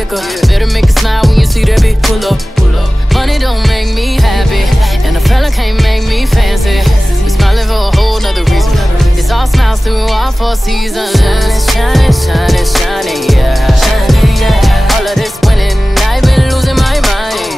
sticker. Better make it smile when you see that bitch pull up. Pull up. Money don't make me happy, and a fella can't make me fancy. We smiling for a whole nother reason. It's all smiles through all four seasons. Shining, shining, shining, shining, yeah. Shining, yeah. All of this winning, I've been losing my mind.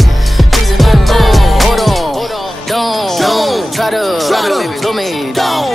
Losing my mind. Oh, hold on, don't, don't try to, try to slow me down.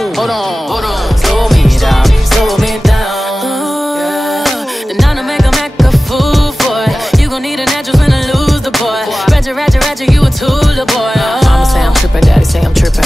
A tool, the boy. Oh. Mama say I'm trippin', daddy say I'm trippin'.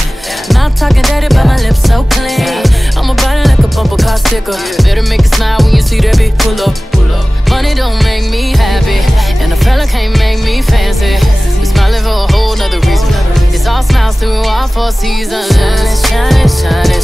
Mouth talking dirty, but my lips so clean. I'ma bite it like a bumper car sticker. Better make it smile when you see that bitch pull up. Pull up. Money don't make me happy, and a fella can't make me fancy. We smiling for a whole nother reason. It's all smiles through all four seasons. Shining, shining, shining,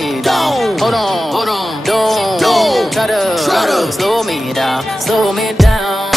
me down. Hold on, hold on, don't, don't try to, try to slow me down, slow me down.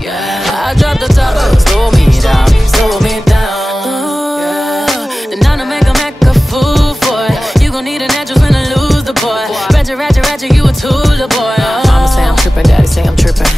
Yeah, I drop the top, uh. slow me down, slow me down. Uh. Yeah, then now to make 'em act a fool for it. You gon' need an address when I lose the boy. Ratchet, ratchet, ratchet, you a tool, the boy. Uh, mama say I'm trippin', daddy say I'm trippin'.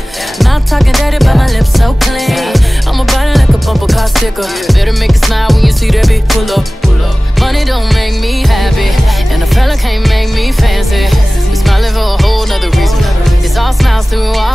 Mouth talking dirty, but my lips so clean. I'ma bite it like a bumper car sticker. Better make it smile when you see that bitch pull up. Pull up. Money don't make me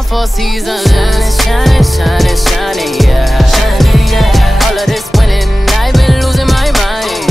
four seasons. Shining, shining, shining, shining, yeah. Shining, yeah. All of this winning, I've been losing my mind.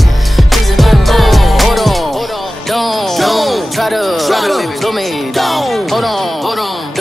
Losing my mind. Hold on, don't, don't try to, try to slow me down. Hold on, hold on,